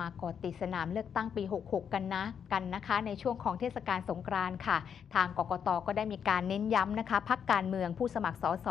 มากอติดสนามเลือกตั้งปี 66 กันนะกันนะคะ ในช่วงของเทศกาลสงกรานต์ค่ะ ทางกกตก็ได้มีการเน้นย้ำนะคะพักการเมืองผู้สมัครสส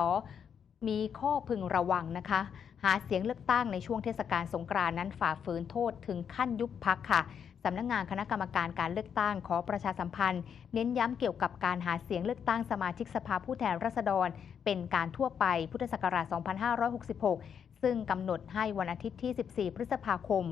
มีข้อพึงระวังนะคะาเสียงเลือกตั้งในช่วงเทศกาลสงกรานนั้นฝ่าฝืนโทษถึงขั้นยุบพักค่ะสำนักงงานคณะกรรมการการเลือกตั้งขอประชาสัมพันธ์ เน้นย้ำเกี่ยวกับการหาเสียงเลือกตั้งสมาชิกสภาผู้แทนราษฎร เป็นการทั่วไปพุทธศักราช 2566 ซึ่งกำหนดให้วันอาทิตย์ที่ 14 พฤษภาคม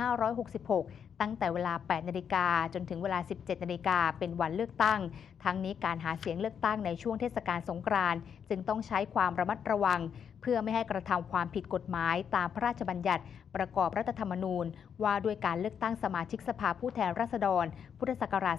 2566 ตั้งแต่เวลา 8 นาฬิกาจนถึงเวลา 17 นาฬิกาเป็นวันเลือกตั้ง ทั้งนี้การหาเสียงเลือกตั้งในช่วงเทศกาลสงกรานต์จึงต้องใช้ความระมัดระวัง เพื่อไม่ให้กระทำความผิดกฎหมายตามพระราชบัญญัติประกอบรัฐธรรมนูญ ว่าด้วยการเลือกตั้งสมาชิกสภาผู้แทนราษฎร พุทธศักราช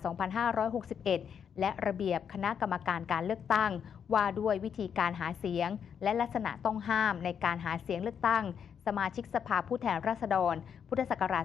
2561 และระเบียบคณะกรรมการการเลือกตั้ง ว่าด้วยวิธีการหาเสียง และลักษณะต้องห้ามในการหาเสียงเลือกตั้ง สมาชิกสภาผู้แทนราษฎร พุทธศักราช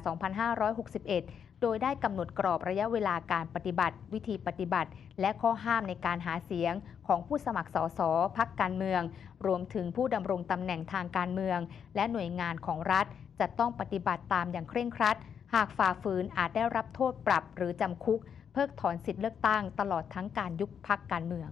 2561 โดยได้กำหนดกรอบระยะเวลาการปฏิบัติ วิธีปฏิบัติ และข้อห้ามในการหาเสียงของผู้สมัครสสพักการเมือง รวมถึงผู้ดำรงตำแหน่งทางการเมือง และหน่วยงานของรัฐ จะต้องปฏิบัติตามอย่างเคร่งครัด หากฝ่าฝืนอาจได้รับโทษปรับหรือจำคุก เพิกถอนสิทธิเลือกตั้งตลอดทั้งการยุบพักการเมือง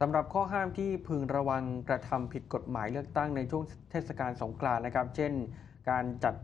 สำหรับข้อห้ามที่พึงระวังกระทำผิดกฎหมายเลือกตั้งในช่วงเทศกาลสงกรานต์นะครับ เช่น การจัด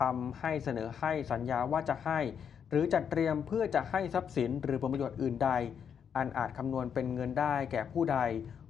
ทำให้เสนอให้สัญญาว่าจะให้ หรือจัดเตรียมเพื่อจะให้ทรัพย์สินหรือผลประโยชน์อื่นใด อันอาจคำนวณเป็นเงินได้แก่ผู้ใด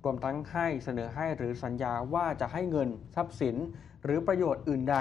รวมทั้งให้เสนอให้หรือสัญญาว่าจะให้เงินทรัพย์สิน หรือประโยชน์อื่นใด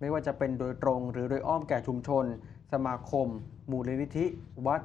ไม่ว่าจะเป็นโดยตรงหรือโดยอ้อมแก่ชุมชน สมาคม มูลนิธิ วัด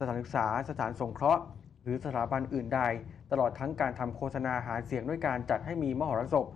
สถานศึกษา สถานสงเคราะห์ หรือสถาบันอื่นใด ตลอดทั้งการทำโฆษณาหาเสียงด้วยการจัดให้มีมหรสพ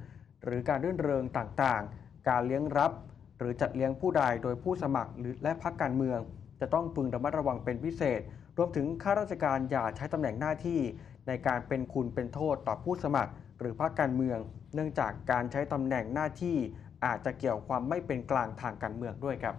หรือการรื่นเริงต่างๆ การเลี้ยงรับ หรือจัดเลี้ยงผู้ใดโดยผู้สมัครหรือและพรรคการเมือง จะต้องพึงระมัดระวังเป็นพิเศษ รวมถึงข้าราชการอย่าใช้ตำแหน่งหน้าที่ ในการเป็นคุณเป็นโทษต่อผู้สมัคร หรือพรรคการเมือง เนื่องจากการใช้ตำแหน่งหน้าที่อาจจะเกี่ยวความไม่เป็นกลางทางการเมืองด้วยครับ